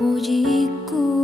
오직 구